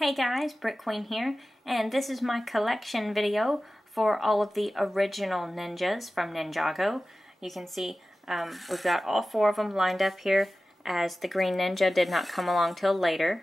Hey guys, Brick Queen here, and this is my collection video for all of the original ninjas from Ninjago. You can see um, we've got all four of them lined up here as the green ninja did not come along till later.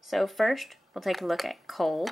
So first, we'll take a look at Cole.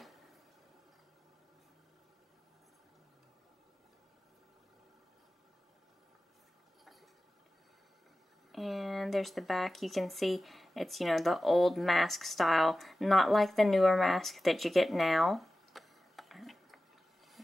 And there's the back. You can see it's, you know, the old mask style, not like the newer mask that you get now.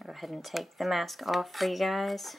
Go ahead and take the mask off for you guys.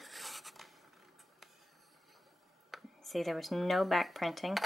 See, there was no back printing.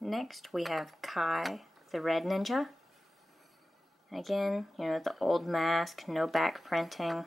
Next, we have Kai, the Red Ninja. Again, you know, the old mask, no back printing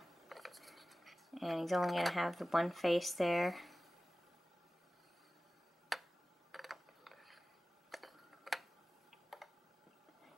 and he's only going to have the one face there.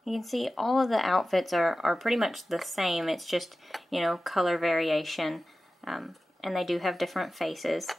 You can see all of the outfits are, are pretty much the same. It's just, you know, color variation. Um, and they do have different faces.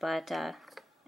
But, uh,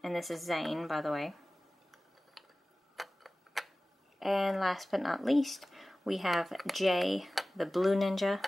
and this is Zane, by the way. And last but not least, we have Jay, the Blue Ninja.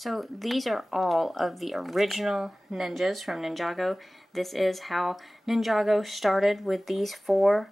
So these are all of the original ninjas from Ninjago. This is how Ninjago started with these four,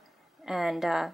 and uh,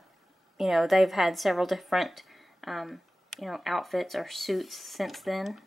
you know they've had several different um, you know outfits or suits since then.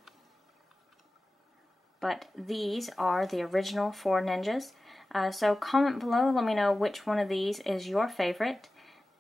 But these are the original four ninjas. Uh, so comment below, let me know which one of these is your favorite,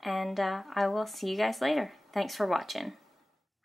and uh, I will see you guys later. Thanks for watching.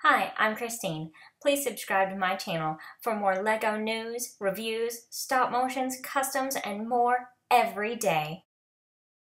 Hi, I'm Kristine. Please subscribe to my channel for more LEGO news, reviews, stop motions, customs, and more every day.